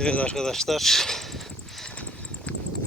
Evet arkadaşlar.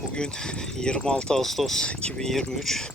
Bugün 26 Ağustos 2023.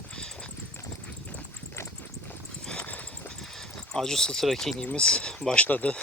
Acusu trekkingimiz başladı.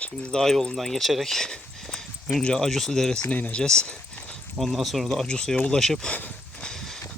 Şimdi dağ yolundan geçerek önce Acusu Deresi'ne ineceğiz. Ondan sonra da Acusu'ya ulaşıp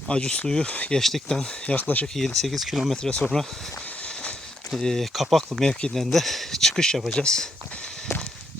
Acusu'yu geçtikten yaklaşık 7-8 kilometre sonra eee, Kapaklı mevkinden de çıkış yapacağız.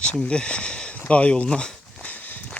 Şimdi dağ yoluna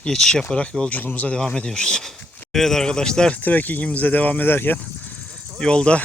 geçiş yaparak yolculuğumuza devam ediyoruz. Evet arkadaşlar trekkingimize devam ederken yolda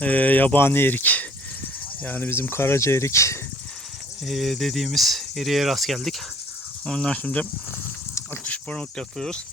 eee, yabani erik yani bizim karaca erik eee, dediğimiz eriğe rast geldik. Ondan şimdi atış pornot yapıyoruz.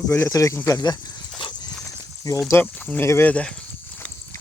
Böyle trekkinglerde yolda meyveye de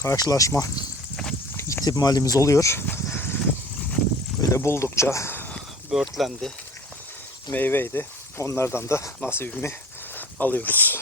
karşılaşma ihtimalimiz oluyor. Böyle buldukça börtlendi, meyveydi. Onlardan da nasibimi alıyoruz.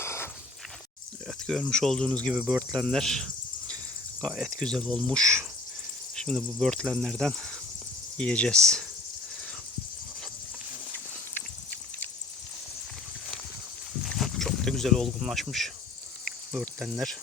Evet görmüş olduğunuz gibi börtlenler gayet güzel olmuş. Şimdi bu börtlenlerden yiyeceğiz. Çok da güzel olgunlaşmış börtlenler.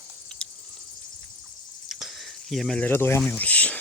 Yemelere doyamıyoruz.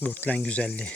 Börtlen güzelliği.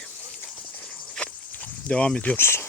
Devam ediyoruz.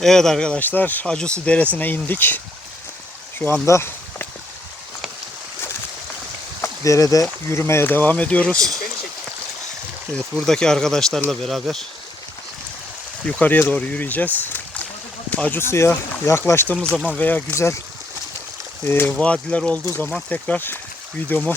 Evet arkadaşlar Acusu Deresi'ne indik. Şu anda derede yürümeye devam ediyoruz. Evet buradaki arkadaşlarla beraber yukarıya doğru yürüyeceğiz. Acusu'ya yaklaştığımız zaman veya güzel e, vadiler olduğu zaman tekrar videomu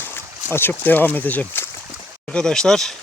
açıp devam edeceğim. Arkadaşlar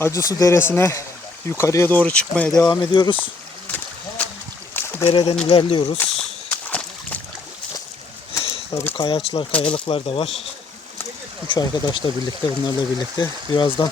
Acısu Deresi'ne yukarıya doğru çıkmaya devam ediyoruz. Dereden ilerliyoruz. Tabi kayaçlar, kayalıklar da var. Üç arkadaşla birlikte, bunlarla birlikte. Birazdan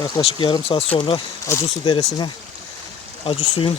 yaklaşık yarım saat sonra Acısu Deresi'ne Acı suyun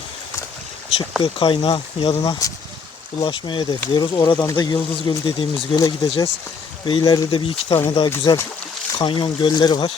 çıktığı kaynağı yanına ulaşmaya hedefliyoruz. Oradan da Yıldız Gölü dediğimiz göle gideceğiz. Ve ileride de bir iki tane daha güzel kanyon gölleri var.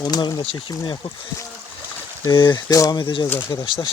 Onların da çekimini yapıp eee, devam edeceğiz arkadaşlar.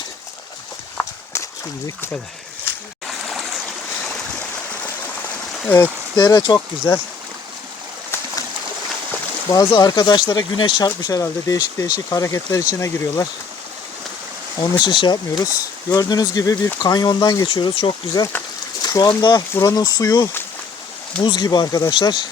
Şimdilik bu kadar. Evet dere çok güzel. Bazı arkadaşlara güneş çarpmış herhalde. Değişik değişik hareketler içine giriyorlar. Onun için şey yapmıyoruz. Gördüğünüz gibi bir kanyondan geçiyoruz. Çok güzel. Şu anda buranın suyu buz gibi arkadaşlar.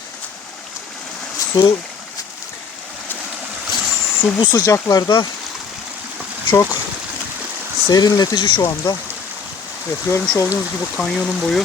Su su bu sıcaklarda çok serinletici şu anda. Evet görmüş olduğunuz gibi kanyonun boyu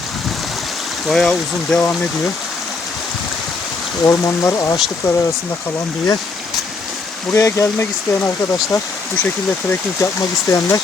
bayağı uzun devam ediyor. Ormanlar, ağaçlıklar arasında kalan bir yer. Buraya gelmek isteyen arkadaşlar, bu şekilde trekking yapmak isteyenler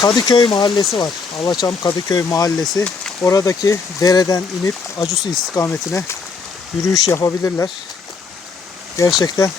Kadıköy Mahallesi var. Alaçam Kadıköy Mahallesi. Oradaki dereden inip Acusu istikametine yürüyüş yapabilirler. Gerçekten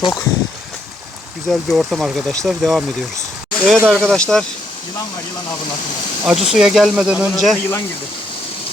çok güzel bir ortam arkadaşlar. Devam ediyoruz. Evet arkadaşlar, Yılan var yılan avın altında. Acısu'ya gelmeden Avın önce yılan girdi.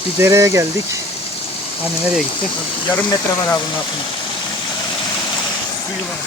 bir dereye geldik. Hani nereye gittik? Yarım metre var avın altında. Su yılanı.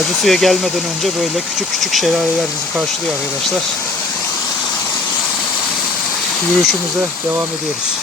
Acısu'ya gelmeden önce böyle küçük küçük şelaleler bizi karşılıyor arkadaşlar. Yürüyüşümüze devam ediyoruz.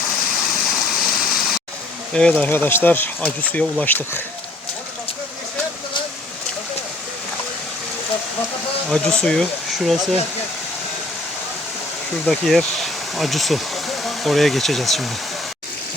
Evet arkadaşlar Acısu'ya ulaştık. Acısu'yu şurası şuradaki yer Acısu. Oraya geçeceğiz şimdi.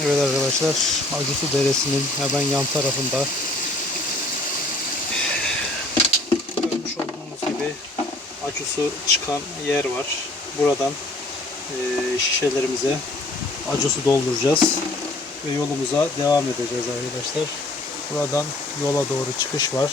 Evet arkadaşlar Acısu Deresi'nin hemen yan tarafında görmüş olduğunuz gibi acısu çıkan yer var. Buradan eee, şişelerimize acısu dolduracağız ve yolumuza devam edeceğiz arkadaşlar. Buradan yola doğru çıkış var.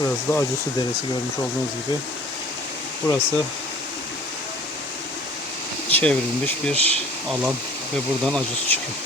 Burası da Acısu Deresi görmüş olduğunuz gibi. Burası çevrilmiş bir alan ve buradan Acısu çıkıyor.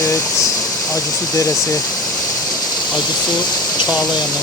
Evet, Acısu Deresi, Acısu Çağlayanı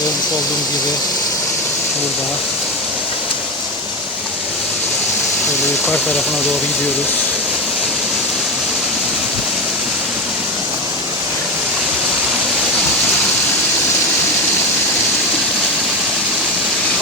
görmüş olduğunuz gibi burada. Böyle yukarı tarafına doğru gidiyoruz.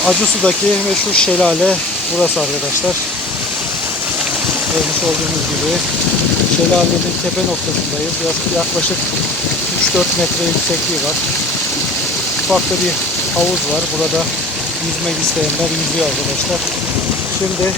Acısu'daki meşhur şelale burası arkadaşlar. Görmüş olduğunuz gibi şelalenin tepe noktasındayız. Yak- Yaklaşık 3-4 metre yüksekliği var. Ufak da bir havuz var. Burada yüzmek isteyenler yüzüyor arkadaşlar. Şimdi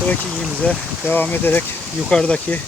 trekkingimize devam ederek yukarıdaki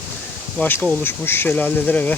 başka oluşmuş şelalelere ve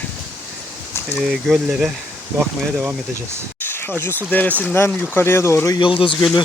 e, göllere bakmaya devam edeceğiz. Acısu Deresi'nden yukarıya doğru Yıldız Gölü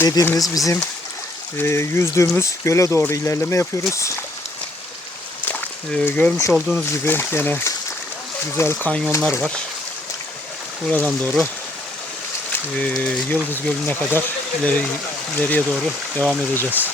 dediğimiz bizim e, yüzdüğümüz göle doğru ilerleme yapıyoruz. E, görmüş olduğunuz gibi yine güzel kanyonlar var. Buradan doğru e, Yıldız Gölü'ne kadar ileri, ileriye doğru devam edeceğiz.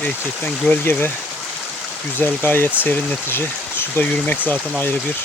Gerçekten gölge ve güzel gayet serinletici. Suda yürümek zaten ayrı bir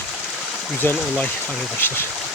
güzel olay arkadaşlar.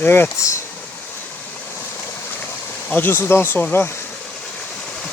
Evet. Acısu'dan sonra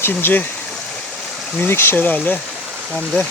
ikinci minik şelale hem de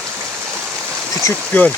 küçük göl.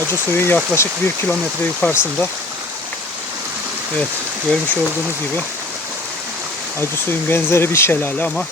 Acı suyun yaklaşık bir kilometre yukarısında. Evet görmüş olduğunuz gibi acı suyun benzeri bir şelale ama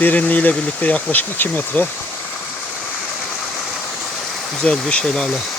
derinliğiyle birlikte yaklaşık 2 metre. Güzel bir şelale.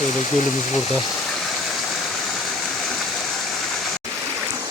Böyle gölümüz burada.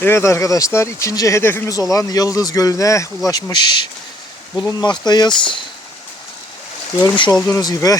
Evet arkadaşlar ikinci hedefimiz olan Yıldız Gölü'ne ulaşmış bulunmaktayız. Görmüş olduğunuz gibi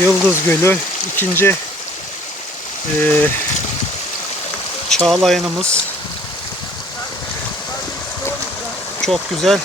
Yıldız Gölü ikinci eee çağlayanımız çok güzel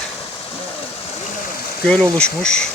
göl oluşmuş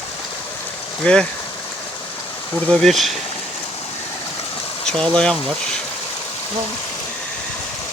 ve burada bir çağlayan var.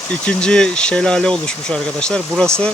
İkinci şelale oluşmuş arkadaşlar. Burası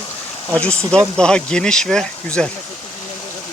Acı Su'dan daha geniş ve güzel.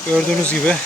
Gördüğünüz gibi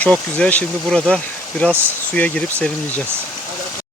çok güzel. Şimdi burada biraz suya girip serinleyeceğiz.